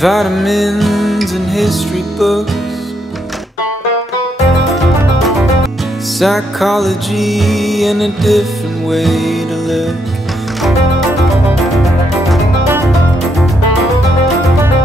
Vitamins and history books. Psychology and a different way to live.